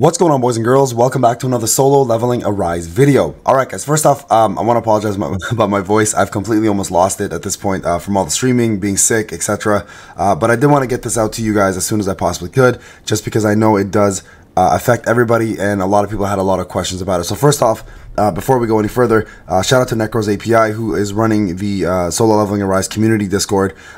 What's going on boys and girls? Welcome back to another solo leveling arise video. Alright guys, first off, um, I want to apologize about my voice. I've completely almost lost it at this point uh, from all the streaming, being sick, etc. Uh, but I did want to get this out to you guys as soon as I possibly could, just because I know it does uh, affect everybody, and a lot of people had a lot of questions about it. So first off, uh, before we go any further, uh, shout out to NecrozAPI, who is running the uh, Solo Leveling Arise community Discord,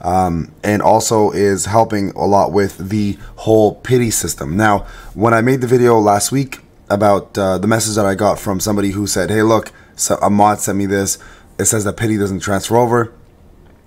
um, and also is helping a lot with the whole pity system. Now, when I made the video last week about uh, the message that I got from somebody who said, "Hey, look, so a mod sent me this. It says that pity doesn't transfer over."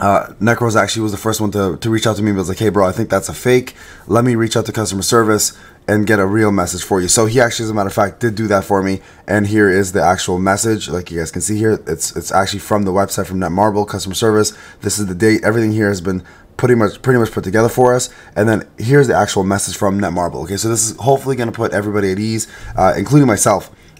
uh, Necros actually was the first one to, to reach out to me and was like, hey, bro, I think that's a fake. Let me reach out to customer service and get a real message for you. So he actually, as a matter of fact, did do that for me. And here is the actual message. Like you guys can see here, it's it's actually from the website from Netmarble customer service. This is the date. Everything here has been pretty much pretty much put together for us. And then here's the actual message from Netmarble. Okay, so this is hopefully going to put everybody at ease, uh, including myself.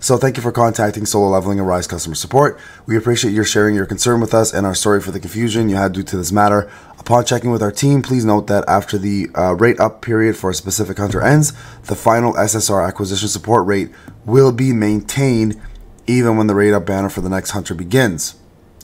So thank you for contacting Solo Leveling Arise customer support. We appreciate your sharing your concern with us and our sorry for the confusion you had due to this matter. Upon checking with our team, please note that after the uh, rate up period for a specific hunter ends, the final SSR acquisition support rate will be maintained even when the rate up banner for the next hunter begins.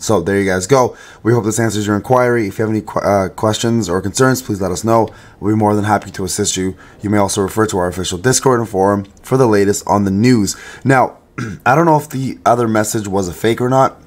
So there you guys go. We hope this answers your inquiry. If you have any qu uh, questions or concerns, please let us know. We'll be more than happy to assist you. You may also refer to our official Discord and forum for the latest on the news. Now, I don't know if the other message was a fake or not,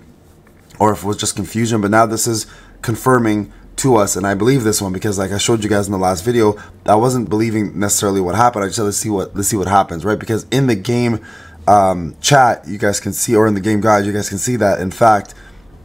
or if it was just confusion, but now this is confirming to us and I believe this one because like I showed you guys in the last video I wasn't believing necessarily what happened I just let's see what let's see what happens right because in the game um, chat you guys can see or in the game guide you guys can see that in fact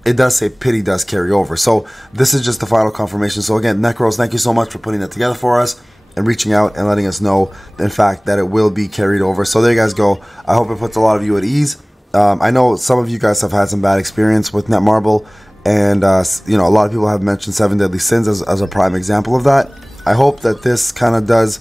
it does say pity does carry over. So this is just the final confirmation. So again, Necroz, thank you so much for putting that together for us and reaching out and letting us know, in fact, that it will be carried over. So there you guys go. I hope it puts a lot of you at ease. Um, I know some of you guys have had some bad experience with Netmarble, and uh, you know a lot of people have mentioned Seven Deadly Sins as, as a prime example of that. I hope that this kind of does,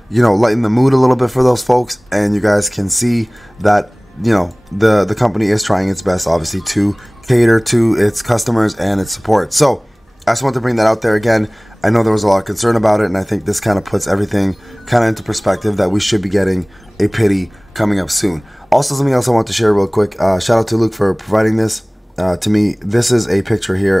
you know, lighten the mood a little bit for those folks, and you guys can see that you know the the company is trying its best, obviously, to cater to its customers and its support. So I just want to bring that out there again. I know there was a lot of concern about it, and I think this kind of puts everything kind of into perspective that we should be getting a pity coming up soon. Also, something else I want to share real quick. Uh, shout out to Luke for providing this uh, to me. This is a picture here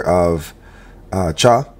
of uh, Cha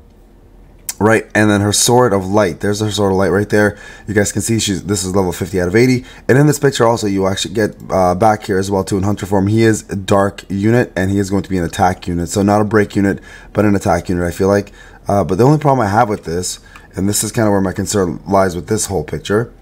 right? And then her sword of light. There's her sword of light right there. You guys can see she's this is level 50 out of 80. And in this picture also, you actually get uh, back here as well too in hunter form. He is a dark unit and he is going to be an attack unit. So not a break unit, but an attack unit, I feel like. Uh, but the only problem I have with this, and this is kind of where my concern lies with this whole picture,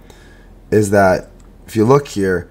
is that if you look here,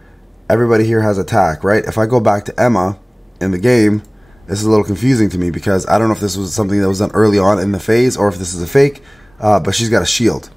everybody here has attack, right? If I go back to Emma in the game, this is a little confusing to me because I don't know if this was something that was done early on in the phase or if this is a fake, uh, but she's got a shield.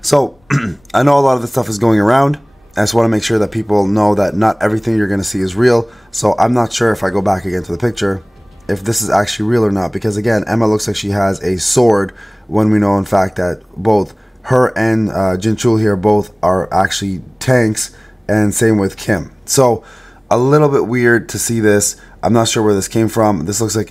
So I know a lot of this stuff is going around. I just want to make sure that people know that not everything you're going to see is real. So I'm not sure if I go back again to the picture if this is actually real or not because again Emma looks like she has a sword when we know in fact that both her and uh, Jinchul here both are actually tanks and same with Kim. So a little bit weird to see this. I'm not sure where this came from. This looks like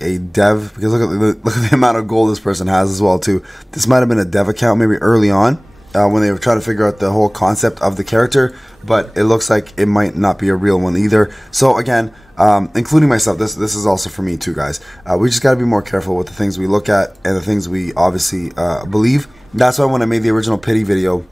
a dev because look at the, look at the amount of gold this person has as well too. This might have been a dev account maybe early on uh, when they were trying to figure out the whole concept of the character, but it looks like it might not be a real one either. So again, um, including myself, this this is also for me too, guys. Uh, we just got to be more careful with the things we look at and the things we obviously uh, believe. That's why when I made the original pity video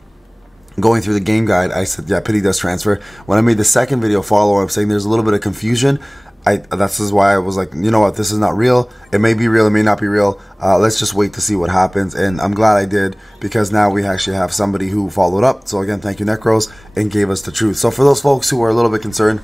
going through the game guide, I said, yeah, pity does transfer. When I made the second video follow up saying there's a little bit of confusion, I that's is why I was like, you know what, this is not real. It may be real, it may not be real. Uh, let's just wait to see what happens. And I'm glad I did because now we actually have somebody who followed up. So again, thank you, Necroz, and gave us the truth. So for those folks who are a little bit concerned,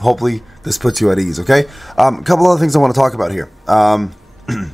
hopefully this puts you at ease. Okay, um, a couple other things I want to talk about here. Um,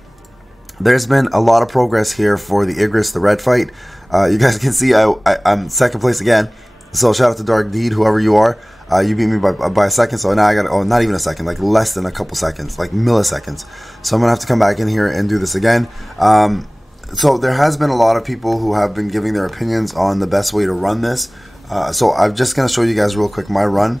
there's been a lot of progress here for the Igris, the red fight. Uh, you guys can see I, I, am second place again. So shout out to Dark Deed, whoever you are. Uh, you beat me by, by a second, so now I got oh not even a second, like less than a couple seconds, like milliseconds. So I'm gonna have to come back in here and do this again. Um, so there has been a lot of people who have been giving their opinions on the best way to run this. Uh, so I'm just gonna show you guys real quick my run.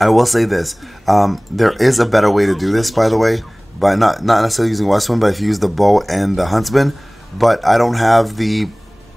I will say this: um, there is a better way to do this, by the way, by not not necessarily using Westwind, but if you use the bow and the huntsman. But I don't have the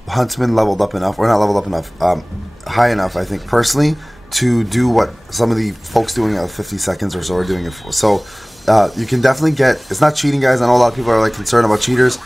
huntsman leveled up enough, or not leveled up enough. Um, high enough, I think personally, to do what some of the folks doing at 50 seconds or so are doing it for. So uh, you can definitely get. It's not cheating, guys. I know a lot of people are like concerned about cheaters.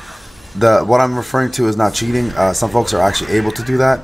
The what I'm referring to is not cheating. Uh, some folks are actually able to do that.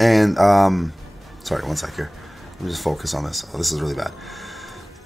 And um, sorry, one sec here. Let me just focus on this. Oh, this is really bad.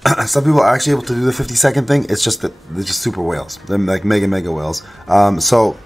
some people are actually able to do the 50 second thing. It's just that they're just super whales. They're like mega mega whales. Um, so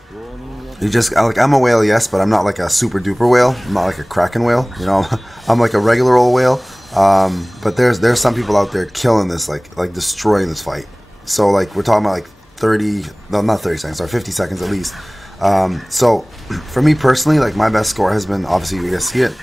you just like I'm a whale, yes, but I'm not like a super duper whale. I'm not like a kraken whale. You know, I'm like a regular old whale. Um, but there's there's some people out there killing this, like like destroying this fight. So like we're talking about like 30, no, not 30 seconds, or 50 seconds at least. Um, so for me personally, like my best score has been obviously you guys see it,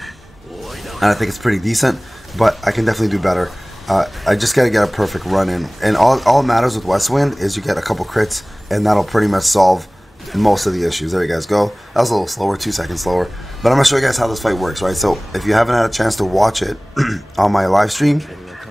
and I think it's pretty decent. But I can definitely do better. Uh, I just gotta get a perfect run in, and all all matters with Westwind is you get a couple crits, and that'll pretty much solve most of the issues. There you guys go. That was a little slower, two seconds slower. But I'm gonna show you guys how this fight works, right? So if you haven't had a chance to watch it on my live stream,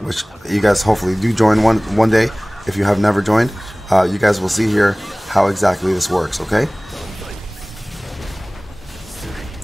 which you guys hopefully do join one one day, if you have never joined, uh, you guys will see here how exactly this works. Okay.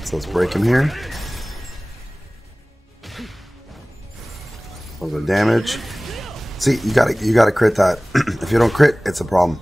So let's break him here. the damage. See, you gotta you gotta crit that. if you don't crit, it's a problem.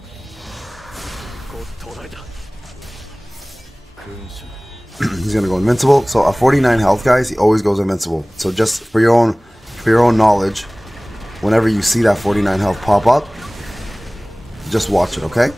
He's gonna go invincible. So a 49 health, guys, he always goes invincible. So just for your own for your own knowledge, whenever you see that 49 health pop up, just watch it, okay?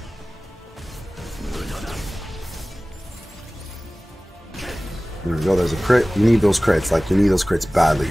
There we go. There's a crit. You need those crits. Like you need those crits badly.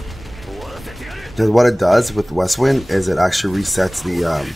Because what it does with Westwind is it actually resets the um,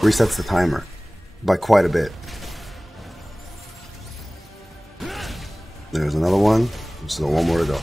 resets the timer by quite a bit. There's another one. Still one more to go.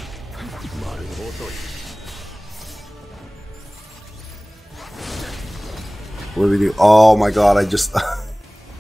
What do we do? Oh my god, I just...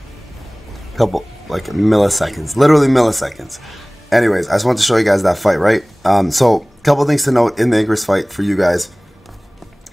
couple, like milliseconds. Literally milliseconds. Anyways, I just want to show you guys that fight, right? Um, so, couple things to note in the Igris fight for you guys.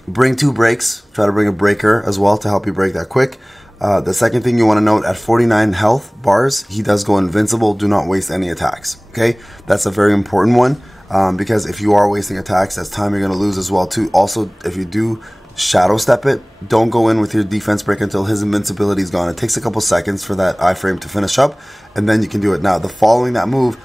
Bring two breaks. Try to bring a breaker as well to help you break that quick. Uh, the second thing you want to note at 49 health bars, he does go invincible. Do not waste any attacks. Okay, that's a very important one um, because if you are wasting attacks, that's time you're going to lose as well too. Also, if you do shadow step it, don't go in with your defense break until his invincibility is gone. It takes a couple seconds for that iframe to finish up, and then you can do it. Now, the following that move,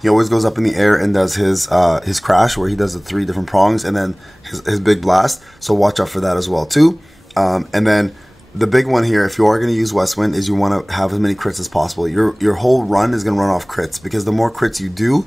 he always goes up in the air and does his uh, his crash where he does the three different prongs and then his, his big blast. So watch out for that as well too. Um, and then the big one here, if you are going to use Westwind, is you want to have as many crits as possible. Your your whole run is going to run off crits because the more crits you do,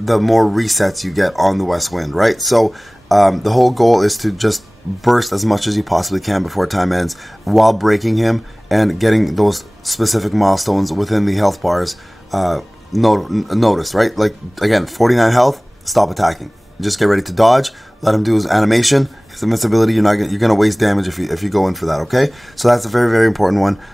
the more resets you get on the Westwind, right? So um, the whole goal is to just burst as much as you possibly can before time ends while breaking him and getting those specific milestones within the health bars uh, not- notice, right? Like again, 49 health, stop attacking. Just get ready to dodge. Let him do his animation, his invincibility. You're not gonna, you're gonna waste damage if you if you go in for that. Okay, so that's a very very important one.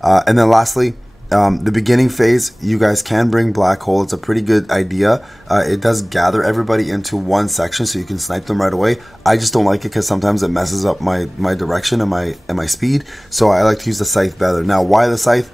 Uh, and then lastly. Um, the beginning phase, you guys can bring black hole. It's a pretty good idea. Uh, it does gather everybody into one section, so you can snipe them right away. I just don't like it because sometimes it messes up my my direction and my and my speed. So I like to use the scythe better. Now, why the scythe?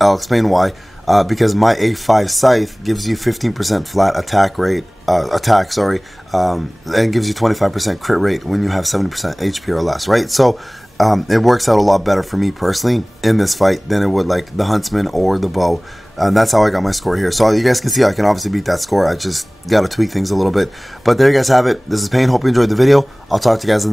I'll explain why uh, because my A5 scythe gives you 15% flat attack rate, uh, attack, sorry, um, and gives you 25% crit rate when you have 70% HP or less, right? So um, it works out a lot better for me personally in this fight than it would like the Huntsman or the Bow. And that's how I got my score here. So you guys can see I can obviously beat that score. I just got to tweak things a little bit. But there you guys have it. This is Payne. Hope you enjoyed the video. I'll talk to you guys in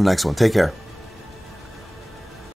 the next one. Take care.